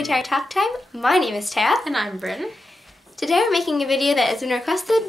to Tara Talk Time. My name is Tara. And I'm Bryn. Today we're making a video that has been requested.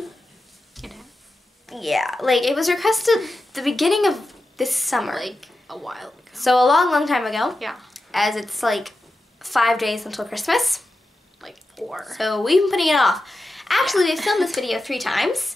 Yeah, like it was requested the beginning of this summer. like a while ago. so a long, long time ago, Yeah, as it's like five days until Christmas. like four. So we've been putting it off. Actually, we filmed this video three times,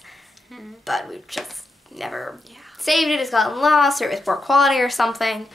mm-hmm. but we've just never Yeah. saved it. It's gotten lost, or it was poor quality, or something.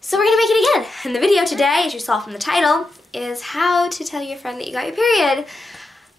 So we're gonna make it again. And the video today, as you saw from the title, is how to tell your friend that you got your period.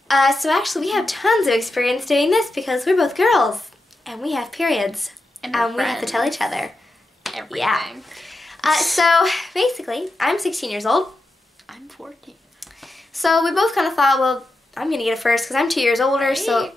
Uh, so actually, we have tons of experience doing this because we're both girls and we have periods, And we're have to tell each other. Everything. Uh, so basically, I'm 16 years old. I'm 14. So we both kind of thought, well, I'm gonna get it first because I'm two years older, so Right.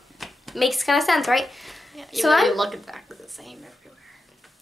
makes kind of sense, right? Yeah, So I look exactly the same everywhere.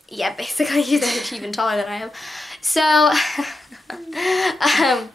Yeah, basically, you're even taller than I am. So, um,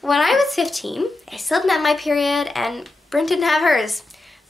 when I was 15, I still didn't have my period, and Bryn didn't have hers.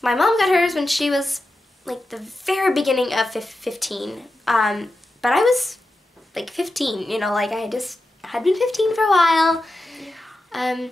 My mom got hers when she was like the very beginning of 15. Um, but I was like 15, you know, like I just had been 15 for a while. Um,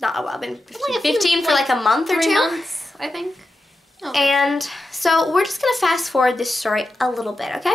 not a while, been 15, Like few- 15 for like a month or Three two. months, I think. Oh, And so we're just gonna fast forward this story a little bit, okay?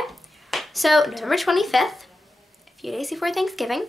So November 25th, a few days before Thanksgiving,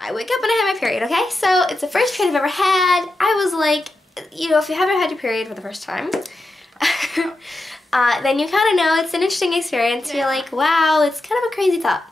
I wake up and I have my period, okay? So it's the first period I've ever had. I was like, you know, if you haven't had your period for the first time, uh, then you kind of know it's an interesting experience. You're like, wow, it's kind of a crazy thought.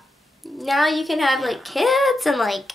Now you can have like kids and like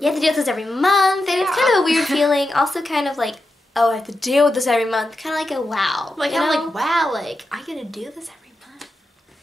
you have to deal with this every month, and it's kind of a weird feeling. Also, kind of like, oh, I have to deal with this every month. Kind of like a wow. like I'm know? like, wow, like I get to do this every month,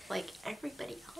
like everybody else.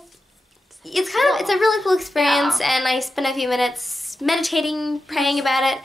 It's kind of it's a really cool experience, Yeah. and I spent a few minutes meditating, praying about it.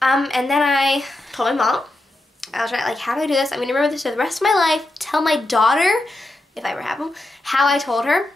Um, and then I told my mom. I was right, like, how do I do this? I'm gonna remember this for the rest of my life. Tell my daughter, if I ever have them, how I told her.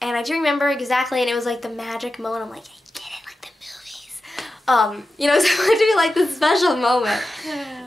And I do remember exactly, and it was like the magic moment. I'm like, I get it, like the movies. Um, you know, so it to be like this special moment.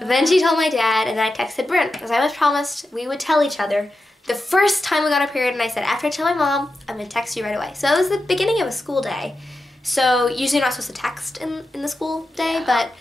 Then she told my dad, and I texted Bryn, as I was promised we would tell each other the first time we got our period, and I said, after I tell my mom, I'm gonna text you right away. So it was the beginning of a school day. So usually you're not supposed to text in, in the school day, Yeah. but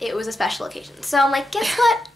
it was a special occasion. So I'm like, guess what?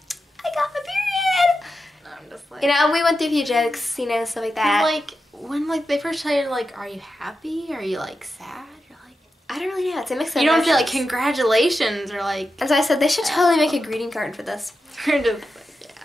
I got my period! No, I'm just like, You know, and we went through a few jokes, you know, stuff like that. like when like they first tell you like, are you happy? Are you like sad? You're like, I don't really know. It's a mix of you don't feel like congratulations or like. And so I said, they should totally make a greeting card for this.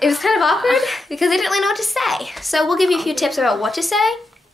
It was kind of awkward because they didn't really know what to say. So we'll give you a few tips about what to say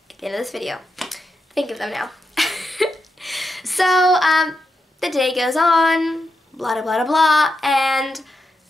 at the end of this video. Think of them now. so um, the day goes on, blah blah blah blah, and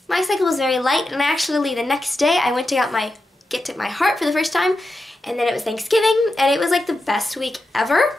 my cycle was very light. And actually, the next day I went to get my get to my heart for the first time, and then it was Thanksgiving, and it was like the best week ever.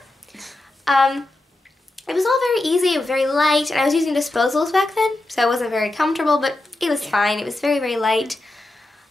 Um, it was all very easy, very light, and I was using disposals back then, so I wasn't very comfortable, but it was fine. It was very, very light.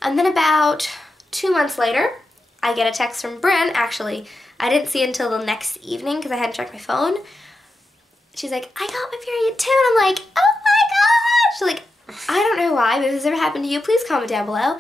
And then about two months later, I get a text from Bryn. Actually, I didn't see until the next evening because I hadn't checked my phone. She's like, I got my period too, and I'm like, oh my gosh! She's like, I don't know why, but if this ever happened to you, please comment down below.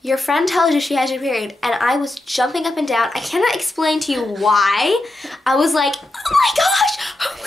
Your friend tells you she has your period, and I was jumping up and down. I cannot explain to you why. I was like, oh my gosh,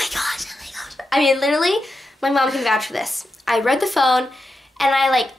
I mean, literally, my mom can vouch for this. I read the phone, and I like,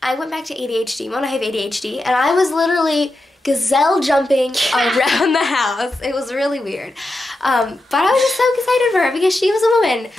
I went back to ADHD. Mona, I have ADHD, and I was literally gazelle jumping around the house. It was really weird. Um, but I was just so excited for her because she was a woman.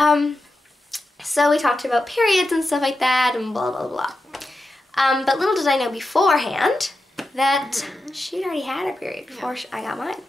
Um, so we talked about periods and stuff like that and blah, blah, blah. Um, but little did I know beforehand that she'd already had a period before sh I got mine.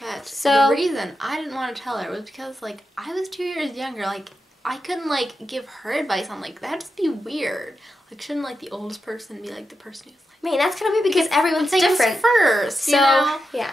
But So- the reason I didn't want to tell her was because like I was two years younger. Like I couldn't like give her advice on like that'd just be weird. Like shouldn't like the oldest person be like the person who's like I mean, that's kind of weird because everyone's different. first? So, you know? yeah.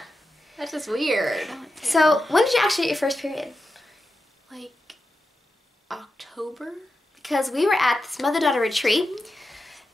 that's just weird. So, when did you actually get your first period? like October. because we were at this mother daughter retreat,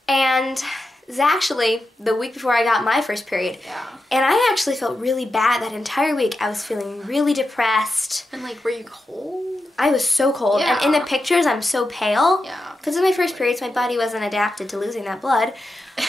and it's actually the week before I got my first period. Yeah. And I actually felt really bad that entire week. I was feeling really depressed. And like, were you cold? I was so cold. And in the pictures, I'm so pale. Yeah. Because in my first periods, my body wasn't adapted to losing that blood.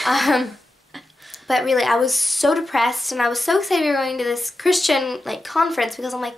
Um, but but really, I was so depressed, and I was so excited we were going to this Christian like conference because I'm like,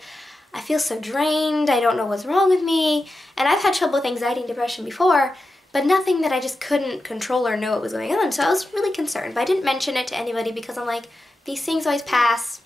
I feel so drained. I don't know what's wrong with me, and I've had trouble with anxiety and depression before, but nothing that I just couldn't control or know what was going on. So I was really concerned, but I didn't mention it to anybody because I'm like, these things always pass.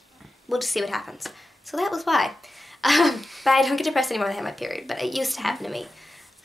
We'll just see what happens. So that was why. Um, but I don't get depressed anymore when I have my period, but it used to happen to me.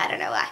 I don't know why.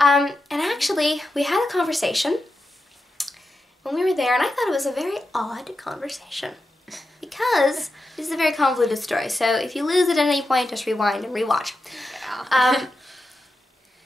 Um, and actually, we had a conversation when we were there, and I thought it was a very odd conversation because this is a very convoluted story. So if you lose it at any point, just rewind and rewatch. Yeah. Um,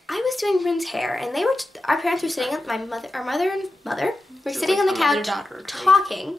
I was doing Bryn's hair, and they were. T- our parents were sitting. My mother, our mother and mother were So sitting like on the couch thing. talking.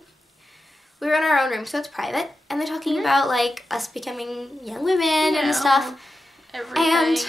We were in our own room, so it's private, and they're talking about like us becoming young women Yeah. and stuff. Everything. And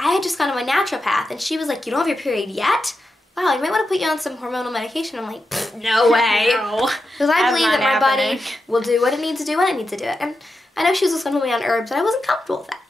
I had just gone to a naturopath, and she was like, "You don't have your period yet? Wow, you might want to put you on some hormonal medication." I'm like, "No way," No. because I believe that my body will do what it needs to do when it needs to do it. And I know she was just going to put me on herbs, and I wasn't comfortable with that.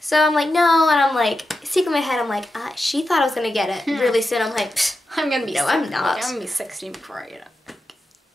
So I'm like, "No," and I'm like, secret in my head, I'm like, uh, "She thought I was going to get it really soon." I'm like, "Pfft, I'm gonna be. No, six- I'm not. I'm gonna be 16 before I get up.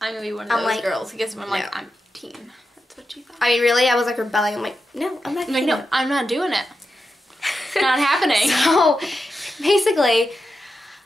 I'm gonna be one of I'm those like, girls who gets I'm like no. I'm teen. That's what she thought. I mean, really?" I was like rebelling. I'm like, "No, I'm not." I'm like no. I'm not doing it. It's not happening. So basically,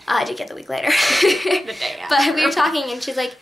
uh, I did get the week later. the day after. but we were talking, and she's like,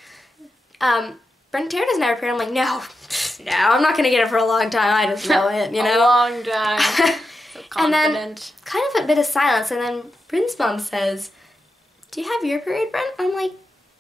um, Bryn Tara doesn't have a period. I'm like, no, no, I'm not gonna get it for a long time. I just know it, you know. a long time. So confident. And then- kind of a bit of silence, and then Bryn's mom says, "Do you have your period, Bryn?" I'm like,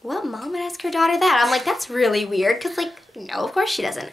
"What mom would ask her daughter that?" I'm like, "That's really weird," because like, no, of course she doesn't.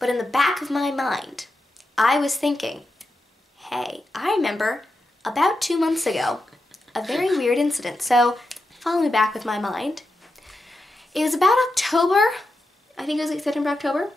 But in the back of my mind, I was thinking, "Hey, I remember about two months ago, a very weird incident." So, follow me back with my mind. It was about October. I think it was like September, October.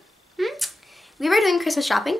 We were doing Christmas shopping,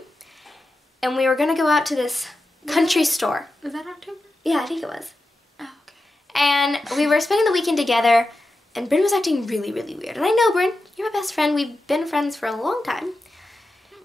and we were gonna go out to this country store. Was that October? Yeah, I think it was. Oh, okay. And we were spending the weekend together, and Bryn was acting really, really weird. And I know, Bryn, you're my best friend. We've been friends for a long time.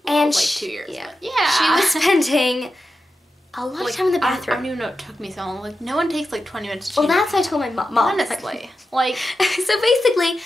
Well, And like she- two years. Yeah. yeah. She was spending a lot like, of time in the bathroom. I, don't even know it took me so long. Like no one takes like 20 minutes. To well, that's what I told my mom. honestly. Like so basically,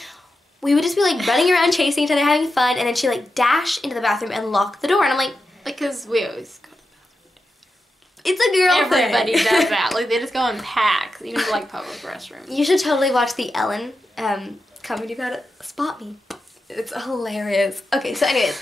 we would just be like running around chasing each other, having fun, and then she like dash into the bathroom and lock the door. And I'm like, because we always go. to the bathroom. it's a girl Everybody thing. does that. Like they just go in packs, even to like public restrooms. You should totally watch the Ellen um, comedy about it. Spot me. It's hilarious. Okay, so anyways,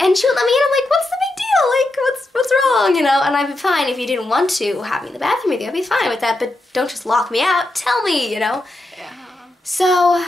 and she would let me in. I'm like, what's the big deal? Like, what's what's wrong? You know? And I'd be fine if you didn't want to have me in the bathroom with you. I'd be fine with that. But don't just lock me out. Tell me. You know? Yeah. So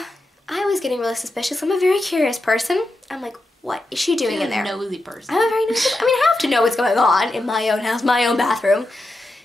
I was getting really suspicious. I'm a very curious person. I'm like, what is she doing She's in a there? nosy person. I'm a very nosy. I mean, I have to know what's going on in my own house, my own bathroom.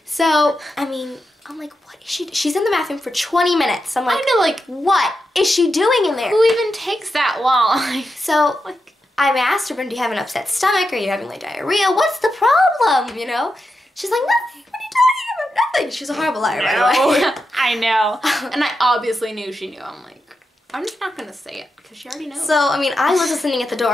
So, I mean, I'm like, what is she? She's in the bathroom for 20 minutes. I'm like, I know, like what is she doing in there? who even takes that long? So, like I asked her, do you have an upset stomach? Are you having like diarrhea? What's the problem? You know? She's like, nothing. What are you talking about? Nothing. She's a horrible liar, by the way. I know, and I obviously knew she knew. I'm like, I'm just not gonna say it because she already knows. So, I mean, I was just sitting at the door.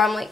I'm like,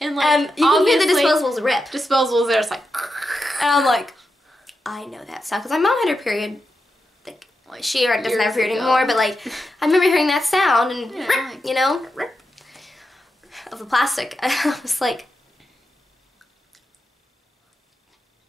and like, and you can hear the disposables rip. disposables. There's like, And I'm like, I know that sound. Because my mom had her period. Like, like she doesn't have her period ago. anymore, but like, I remember hearing that sound and, Yeah, rip, like- you know, rip of the plastic. I was like,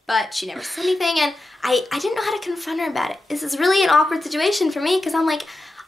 but she never said anything, and I, I didn't know how to confront her about it. This is really an awkward situation for me because I'm like,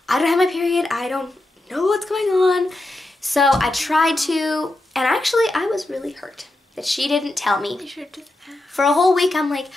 I don't have my period, I don't know what's going on. So I tried to, and actually, I was really hurt that she didn't tell me They should just ask. for a whole week I'm like,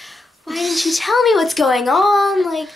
why didn't she tell me what's going on? Like,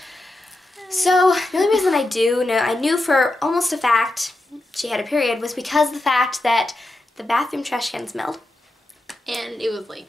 so the only reason I do know, I knew for almost a fact she had a period was because of the fact that the bathroom trash can smelled. And it was like,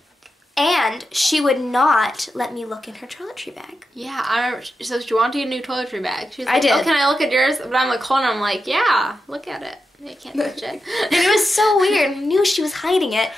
And she would not let me look in her toiletry bag. yeah, I remember. So she wanted to get a new toiletry bag. She was I did. Oh, can I look at yours? But I'm like, holding. I'm like, yeah, look at it. I can't touch it. And it was so weird. I knew she was hiding it,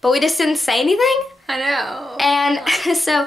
but we just didn't say anything. I know. And so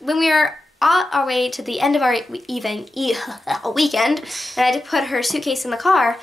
when we were on our way to the end of our even e- weekend, and I had to put her suitcase in the car,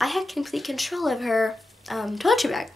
I had complete control of her um, toiletry bag.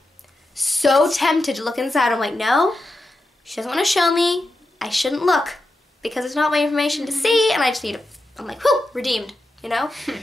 So tempted to look inside. I'm like, no, she doesn't want to show me. I shouldn't look because it's not my information to mm-hmm. see, and I just need to I'm like, whoo, redeemed, you know?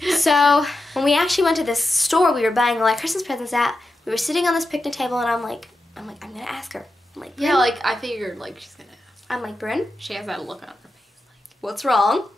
Really. so when we actually went to this store we were buying all our Christmas presents at, we were sitting on this picnic table and I'm like, I'm like, I'm gonna ask her. I'm like, Yeah, like I figured like she's gonna ask. I'm like, Bryn, She has that look on her face. Like, what's wrong?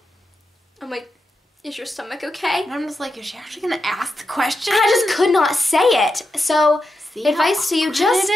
I'm like, is your stomach okay? and I'm just like, is she actually gonna ask the question? I just could not say it. So See advice to you, just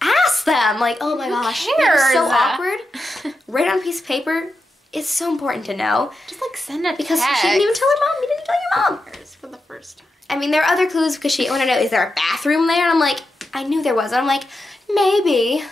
ask them. Like, oh my Who gosh, it was so awkward. Write on a piece of paper. It's so important to know Just like send it because text. she didn't even tell her mom. You didn't tell your mom. for the first time. I mean, there are other clues because she wanted to know is there a bathroom there? And I'm like, I knew there was. And I'm like, maybe.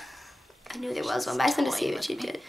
I knew there was one, but I just wanted to see what she me. did.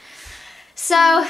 So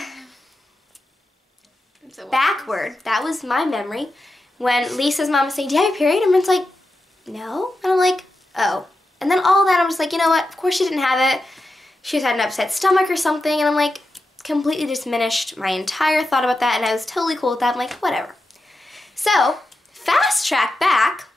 So backward, that was my memory. When Lisa's mom was saying, "Do you have a period?" and it's like, "No," and I'm like, "Oh." And then all that, I'm just like, you know what? Of course she didn't have it. She just had an upset stomach or something, and I'm like, completely diminished my entire thought about that, and I was totally cool with that. I'm like, whatever. So fast track back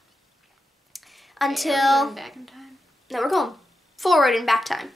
until Are we going back in time. no, we're going forward and back time.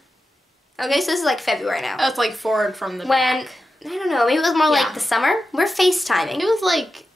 Okay, so this is like February now. Oh, it's like forward from the when back. I don't know, maybe it was more Yeah. like the summer. We're FaceTiming. It was like,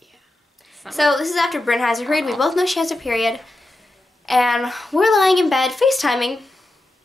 yeah. Summer. So this is after Bryn has her period. We uh-huh. both know she has her period, and we're lying in bed FaceTiming,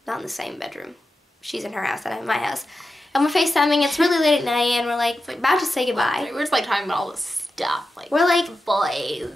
not in the same bedroom. She's in her house, and I'm in my house, and we're FaceTiming. It's really late at night, and we're like about to say goodbye. we're just like talking about all this stuff, like We're like, boys.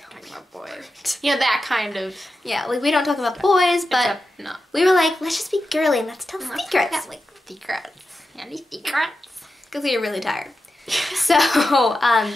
Talking about boys. You know that kind of. yeah, like we don't talk about boys, but no. we were like, let's just be girly and let's tell secrets Yeah, like secrets. Any secrets? because we were really tired. So um,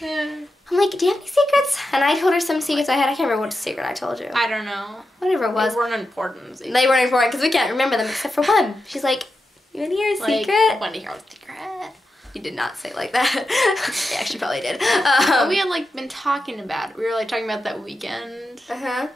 I'm like, do you have any secrets? And I told her some secrets I had. I can't remember what secret I told you. I don't know. Whatever it was. They weren't important. They weren't important because we can't remember them except for one. She's like, you want to hear a like, secret? Want to hear a secret? You did not say it like that. yeah, she probably did. Um, we had like been talking about it. We were like talking about that weekend. uh-huh.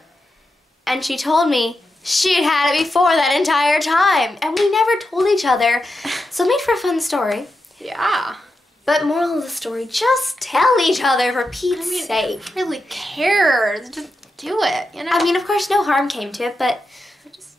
And she told me she had had it before that entire time. And we never told each other. So it made for a fun story. Yeah. But moral of the story, just tell each other for Pete's I mean, sake. really cares? Just do it. You know. I mean, of course, no harm came to it, but just,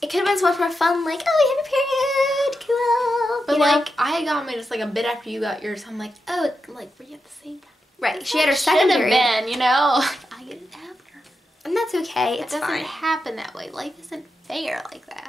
it could have been so much more fun. Like, oh, you have a period, cool. but you know? like I got mine just like a bit after you got yours. I'm like, oh, like were you at the same time? right, she had her second period, been, you know. I get it after. and that's okay. It doesn't fine. happen that way. Life isn't fair like that.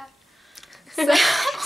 So,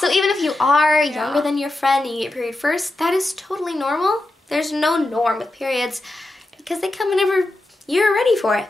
so even if you are Yeah. younger than your friend and you get period first, that is totally normal. There's no norm with periods because they come whenever you're ready for it.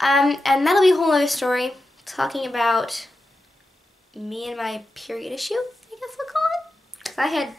Um, and that'll be a whole other story talking about me and my period issue, I guess we'll call it. 'Cause I had,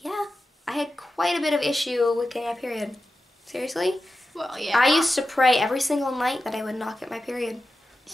yeah, I had quite a bit of issue with getting my period. Seriously? Well, yeah. I used to pray every single night that I would not get my period.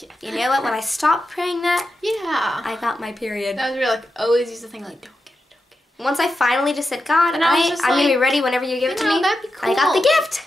Yeah. You know what? When I stopped praying that, Yeah. I got my period. that was really like always use the thing like don't get it, don't get it. Once I finally just said, God, And I I, just I'm gonna be ready whenever you give it you to know, me. that'd be cool. I got the gift.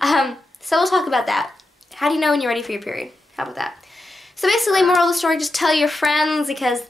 Um, so we'll talk about that. How do you know when you're ready for your period? How about that? So basically, moral of the story: just tell your friends because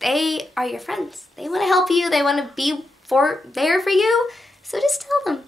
they are your friends. They want to help you. They want to be for there for you. So just tell them.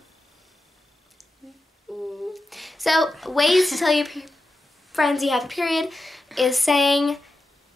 Mm. So ways to tell your friends you have a period is saying,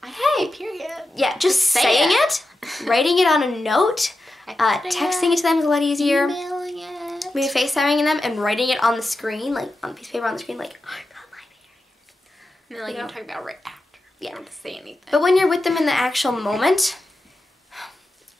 Hey, period. yeah, just say saying it. it, writing it on a note, uh, texting it to them is a lot easier. Emailing it. maybe FaceTiming them and writing it on the screen, like on a piece of paper on the screen, like I got my period. And then like Yeah. you talk about right after. Yeah. Have to say anything. But when you're with them in the actual moment,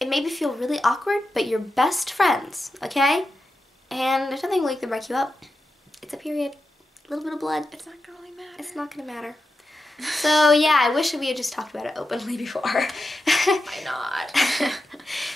it may be feel really awkward, but you're best friends, okay? And there's nothing like to break you up. It's a period, little bit of blood. it's not gonna really matter. It's not gonna matter. So yeah, I wish we had just talked about it openly before. Why not?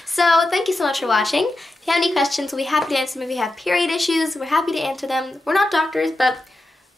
so thank you so much for watching. If you have any questions, we'll be happy to answer them. If you have period issues, we're happy to answer them. We're not doctors, but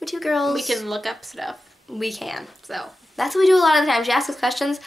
we're two girls. we can look up stuff. We can. So That's what we do a lot of the times. You ask us questions,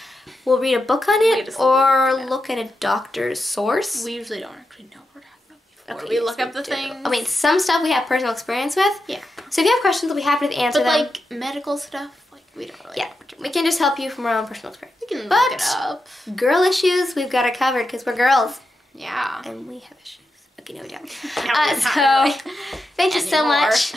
we'll read a book on it or look at it. look at a doctor's source. we usually don't actually know what we're talking about before Okay, we yes, look up the do. things. I mean, some stuff we have personal experience with. yeah. So if you have questions, we'll be happy to answer But them. like medical stuff, like we don't really. yeah, we can just help you from our own personal experience. We can But- look it up. Girl issues, we've got it covered because we're girls Yeah. and we have issues. Okay, no, we don't. No, Uh, so, really. thank you so much.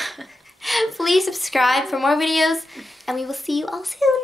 Please subscribe for more videos, and we will see you all soon.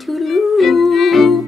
Toodaloo.